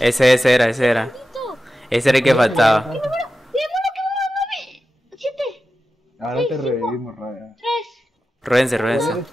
Ese, ese era, ese era. Ese era el que faltaba. Ahora te revivimos, Raya. ¡Tres! Ruédense, ¿Cuál ruédense.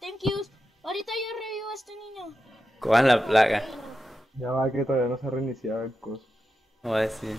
Thank you. Ahorita yo revivo a este niño. Cojan la plaga. Ya va que todavía no se ha reiniciado el coso. Voy a decir.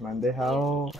Me han dejado.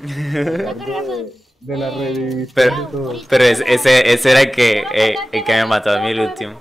de, la Eh, revivisión Pero-. Pero ese, ese, ese era el que, eh, el que me mató a mí el último.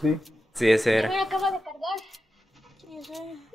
Sí. Sí, ese era. me acaba de cargar.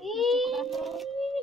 Y...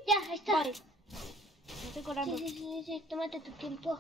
Ya, ahí está. Sí, sí, sí, sí, tómate tu tiempo.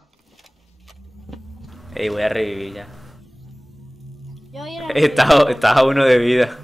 Ey, voy a revivir ya. Yo voy a ir a... Estás estás a uno de vida.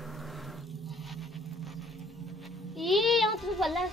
Y otras balas.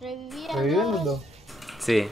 Reviví a ¿Reviven los dos. dos? Sí.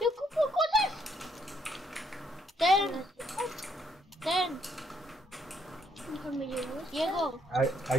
¡Yo ocupo cosas! Ten. Ten. Nunca me llegó. Diego. A-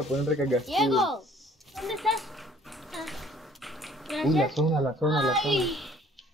Pueden recargar. Diego. ¿Dónde estás? Ah. Uy, la zona, la zona, la zona. Ay.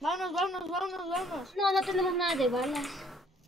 Vámonos, vámonos, vámonos, vámonos. No, no tenemos nada de balas.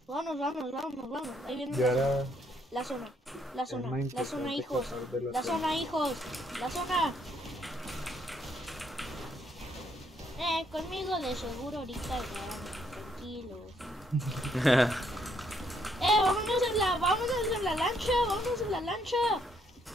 Vámonos, vámonos, vámonos, vámonos. Ahí viene Y ahora la zona. La zona, la zona, hijos. la La zona. zona, hijos. La zona. Eh, conmigo de seguro ahorita ganan. Tranquilos. Eh, vámonos en la, vámonos en la lancha, vámonos en la lancha.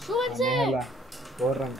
Súbanse. corran.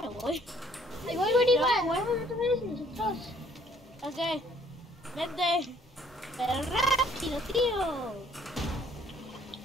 Me voy. Ahí voy, voy, igual. Otra vez nosotros. Ok. Vente. Pero rápido, tío.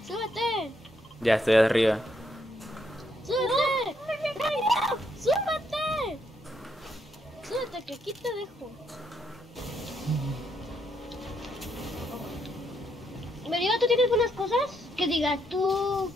Súbete. Ya estoy arriba. ¡Súbete! ¡Rápido! ¡Súbete! Súbete, que aquí te dejo. Mario, ¿tú tienes buenas cosas? Que diga, tú...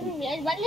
¿Vale?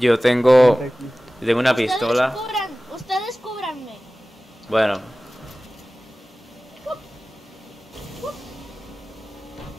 Yo tengo, tengo una Ustedes pistola. cubran, ustedes cúbranme. Bueno,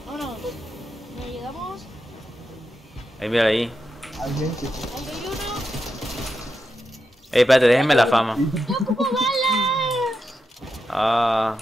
Vámonos. ¿Me llegamos? ahí mira ahí. Hay gente. Ahí hay uno. Ey, espérate, déjenme la fama. ¡Yo ocupo balas! Ah,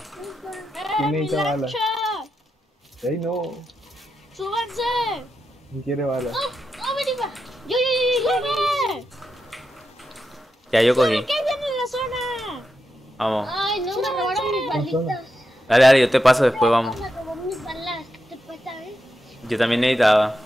¡Eh, ¿Quién necesita balas? Ey, no. ¡Súbanse! ¿Quién quiere balas? ¡Oh! ¡Yo, yo, yo, yo! Ya yo cogí. ¿Qué viene en la zona? Vamos. Ay, no, me robaron mis balitas. Dale, dale, yo te paso después, vamos. Me robaron mis balas. Yo también necesitaba.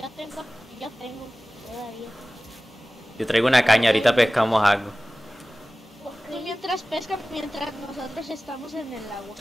Yo tengo, yo tengo, todavía. Yo traigo una caña, ahorita pescamos algo. Tú mientras pescan, mientras nosotros estamos en el agua.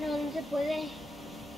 No, no se puede.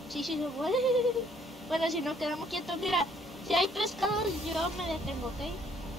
Sí, sí se puede. Bueno, si no quedamos quietos, mira, si hay pescados yo me detengo, ¿ok?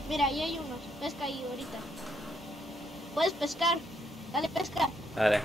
Mira, ahí hay unos, pesca ahí ahorita. Puedes pescar, dale pesca. Dale.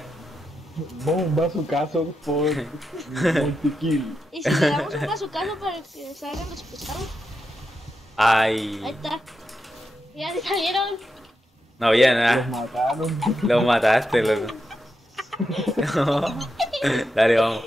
Bomba su caso por multikill. Y si le damos un bazucazo para que salgan los pescados, ahí Ay. está. Ya se salieron. No había Los nada. mataron. Lo mataste, loco. Dale, vamos.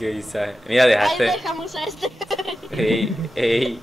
¿Qué dices? Mira, Ahí dejaste. dejamos a este. Ey, ey.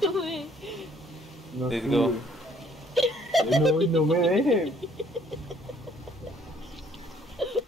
Sube. No, Let's sube. go. No, no me dejen.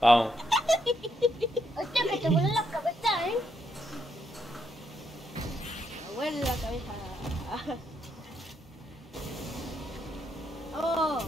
Vamos. Hostia, que te vuela la cabeza, ¿eh? Me huele la cabeza. Oh.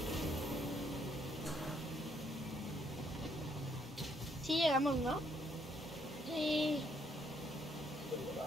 Sí llegamos, ¿no? Sí.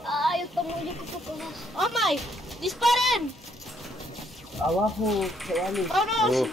Ay, está muy ocupo cosas. ¡Oh my! ¡Disparen! Abajo, chavales. ¡Vámonos! Uf.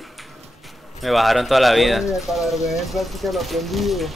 Me bajaron toda la vida. Para práctica lo. ¿Dónde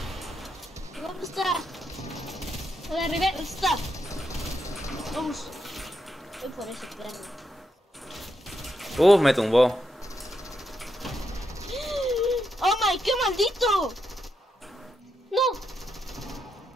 está? De arriba. ¿Dónde está? Vamos. Voy por ese perro. Uf, me tumbó. ¡Oh my! ¡Qué maldito! ¡No!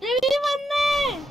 ¡Revívanme!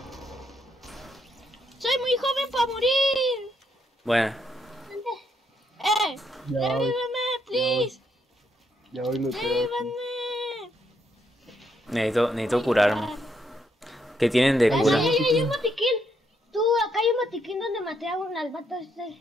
¡Soy muy joven para morir! Bueno, ¡Eh! Ya voy. ¡Revívame, please! Ya voy lo tengo. ¡Revívanme! necesito, necesito curarme. ¿Qué tienen de Ay, cura? Ay, ay, hay un botiquín. Tú, acá hay un botiquín donde maté a un al vato este.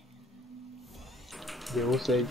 Llevo 6.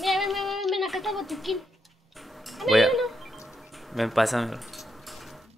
Mira, ven, ven, ven, ven, acá está el botiquín. Voy a... Ven, pásamelo.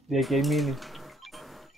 Y aquí hay mini.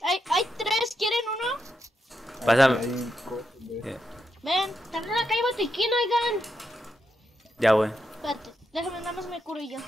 Hay, hay tres, ¿quieren uno? Pásame. Hay de Eh, Ven, También acá hay botiquín, oigan. Ya voy. espérate, déjame, nada más me curo yo.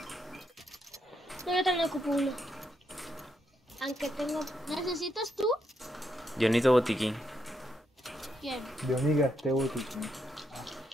No, yo también ocupo uno. Aunque tengo. ¿Necesitas tú? Yo necesito botiquín. ¿Quién? Yo ni gasté botiquín.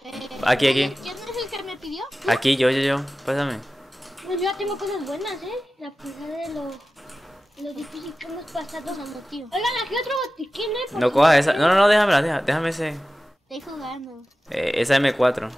Eh, Aquí, aquí. ¿Quién es el que me pidió? Aquí, yo, yo, yo. Pásame. Pues yo ya tengo cosas buenas, ¿eh? La pesar de lo, lo difícil que hemos pasado. Pasando, tío. Oigan, aquí otro botiquín, ¿eh? No cojas esa. No, no, no, déjamela, déjame, déjame ese. Estoy jugando. Eh, esa M4.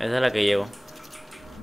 Esa es la que llevo.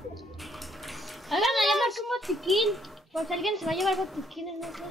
Oigan, allá marqué un botiquín. Por si alguien se va a llevar botiquines, no sé.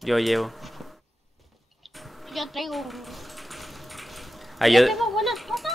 Yo llevo. Yo traigo uno. Ah, Yo yo... tengo buenas cosas.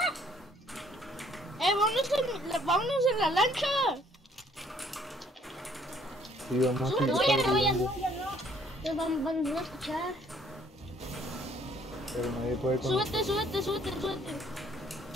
Eh, vámonos en, la- vámonos en la lancha. Sí, vamos a No, ya no, ya no, ya no. Nos van, a escuchar. Pero nadie puede con Súbete, súbete, súbete, súbete.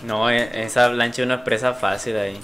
No, eh, esa lancha es una presa fácil ahí.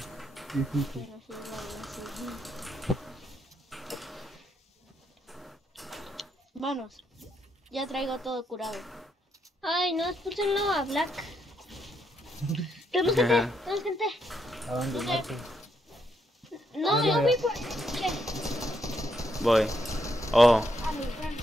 Vámonos. Ya traigo todo curado. Ay, no, expúsenlo a Black. Tenemos gente, Ajá. tenemos gente. ¿A dónde? No, Ah, yo fui por. ¿Qué? Voy. Ojo, A mi plan.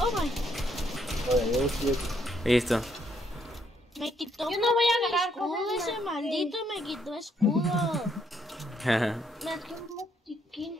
Oh my. Oye, llevo 7. listo. Me quitó Yo no voy a agarrar escudo ese maldito me quitó escudo. Me hace un botiquín.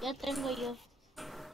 ya tengo yo.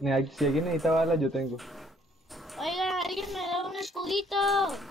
Mira, si alguien necesita balas, yo tengo. Oiga, alguien me da un escudito.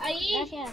Ahí. Gracias.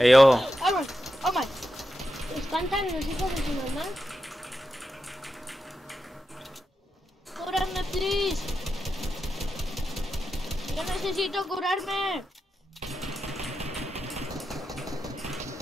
Ey, ojo. Oh my. Oh my. Espantan los hijos de su mamá. Cúrame, please. Yo necesito curarme.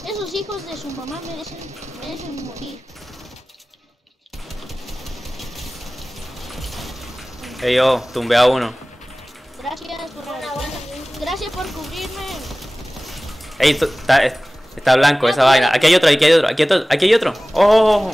Esos hijos de su mamá merecen, merecen morir. Ey, ojo, tumbé a uno. Gracias por, cubrirme. Ey, está, está blanco esa vaina. Aquí hay otro, aquí hay otro, aquí hay otro. Aquí hay otro. Ojo, ojo,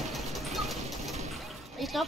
Listo.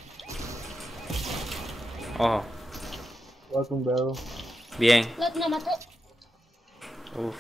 ojo. Lo ha tumbado. Bien. Lo, no mató. Uf.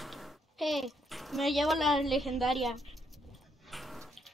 Eh, me llevo la legendaria.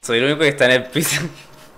Soy el único que está en el piso.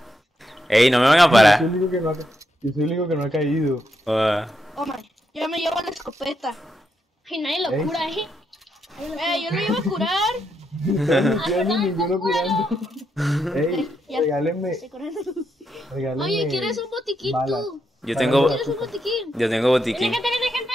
Ey, no me van a Yo soy parar. el único que no ha, yo soy el único que no ha caído. Ah. Oh my. Yo me llevo la escopeta. Y nadie lo ¿Eh? cura, ¿eh? Eh, yo lo iba a curar. No tiene ninguno curando. Ey, Ya. regálenme. Oye, ¿quieres un botiquín balas. tú? Yo tengo, ¿Quieres un botiquín? yo tengo botiquín. Viene gente, viene gente.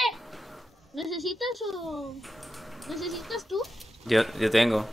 ¿Necesitas o...? ¿Necesitas tú? Yo, yo tengo.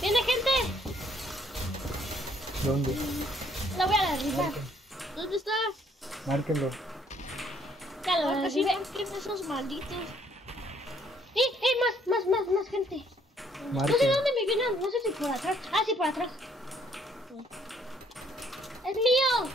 Viene gente. ¿Dónde? La voy a derribar. ¿Dónde está? Márquenlo. Marquen esos malditos. ¡Eh, eh! Más, más, más, más gente. No sé dónde me viene, no sé si por atrás. Ah, sí, por atrás. ¡Es mío!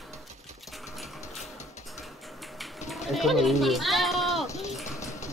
Lo digo. ¡Ah!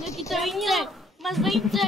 Me quité 20. Más 20.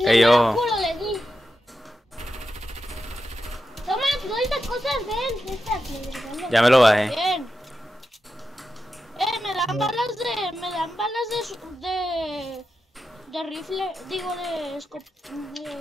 No Ey, ojo. juro, le di. Toma, no estas cosas, ven. Estas. Ya me lo bajé. Bien. Eh, me dan balas de... Me dan balas de... De... De rifle... Digo, de... de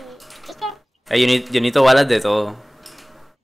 esta... Ey, yo, ni- yo necesito balas de todo.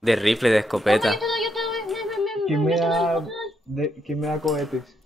De rifle, de escopeta. yo te doy, yo te doy. Me, me, me, ¿Quién me, me yo te doy, da, yo te doy. de, ¿quién me da cohetes?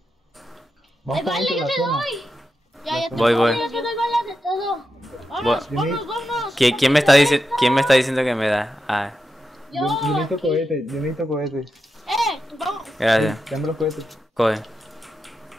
Vamos para vale, yo te zona. doy. Ya, ya te Voy, voy. Yo te doy balas de todo. Vámonos, vámonos, vámonos. ¿Quién, quién me está diciendo, quién me está diciendo que me da? Ah, Yo, yo necesito cohetes, yo necesito cohetes. Eh, vamos. gracias. Dame los cohetes. Coge.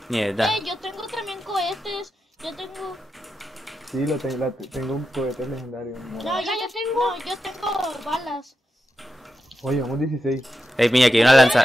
Mierda. Eh, yo tengo también cohetes. Yo tengo... Sí, lo tengo, la- tengo un cohete legendario. No, yo ya tengo... yo tengo balas. Oye, vamos 16. Ey, piña, aquí hay una lanza.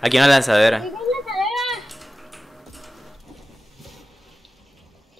Aquí hay una lanzadera.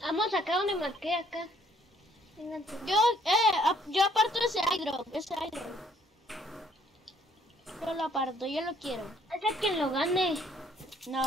Vamos acá donde marqué acá. Yo, eh, yo aparto ese airdrop, ese airdrop. yo lo aparto, yo lo quiero. Es el quien lo gane. No,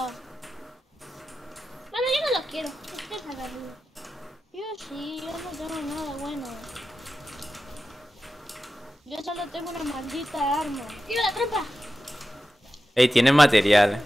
Bueno, yo no lo quiero. Agarren. yo sí, yo no tengo nada bueno. Yo solo tengo una maldita arma. ¡Tiro la trampa! Ey, tienen material.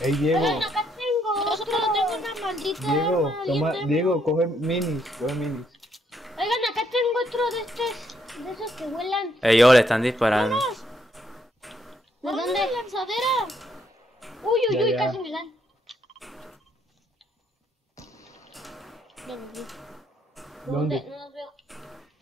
Ey, Diego, acá tengo Yo solo tengo una maldita Diego, arma. toma, yo tengo- Diego, coge minis, coge minis. Oigan, acá tengo otro de estos. De esos que vuelan. Ey, yo le están disparando. ¿De ¡Vamos dónde? lanzadera! Uy, uy, Ya, uy, ya. casi me dan. ¿Dónde? No los veo.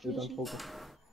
Yo tampoco.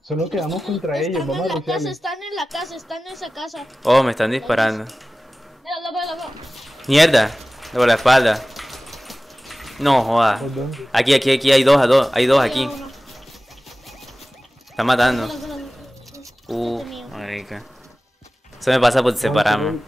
Solo quedamos contra ellos, Están vamos en a la casa, rushearles. están en la casa, están en esa casa. Oh, me están disparando. Mira, lo veo, lo veo. Mierda. Por la espalda. No, joda. Aquí, aquí, aquí hay dos, a dos. Hay dos aquí. Uno. Están matando. Uh, Este marica. Eso me pasa por separarme.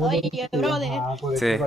Oye, brother. Ah, Sí.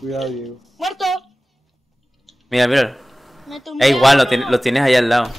Cuidado, Diego. ¡Muerto! Mira, mira. Ey, igual, lo, lo tienes ahí al lado.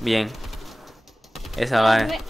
Bien. Esa va. eh.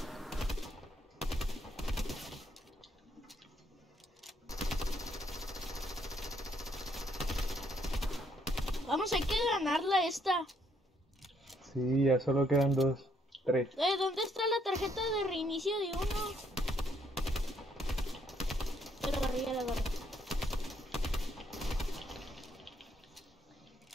Vamos, hay que ganarla esta. Sí, ya solo quedan dos, tres. Eh, ¿dónde está la tarjeta de reinicio de uno? La agarré, ya la agarré.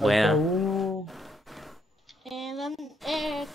Uno. Eh, dan- eh,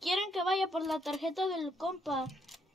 ¿Quieren que vaya por la tarjeta del compa?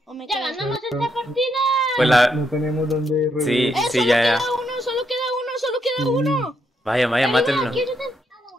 ¿O me Ya ganamos esta partida. Pues la. No tenemos donde Sí, Eh, sí, solo ya, queda ya. uno, solo queda uno, solo queda uno. Vaya, vaya, mátenlo. Ahorita-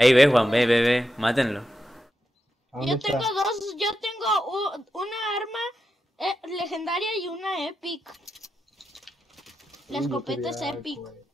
Ey, ve, Juan, ve, ve, ve. Mátenlo. ¿A dónde Yo está? tengo dos, yo tengo una arma eh, legendaria y una epic. La escopeta es epic. eh.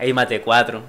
Ey, maté cuatro.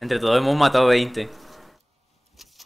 Entre todos hemos matado 20.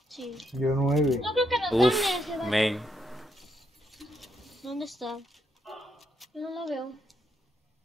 Sí. Yo nueve. No creo que nos Uf, men. ¿Dónde está? Yo no lo veo.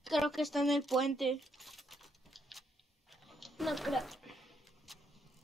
Creo que está en el puente. No creo.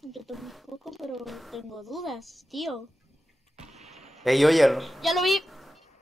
Yo tampoco, pero tengo dudas, tío. Ey, óyalo. Ya lo vi.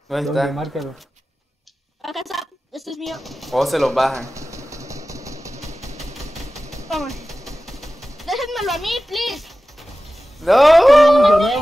¿Dónde ¿Dónde? Márcalo. Acá está. Este es mío. O se los bajan. Vamos. Déjenmelo a mí, please. ¡No! No, no, no,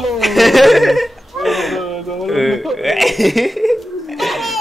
no, no.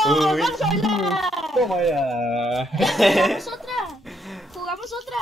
¡Oh, ¡Gonzalo! Toma ya. Jugamos otra. Jugamos otra.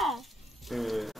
Eh.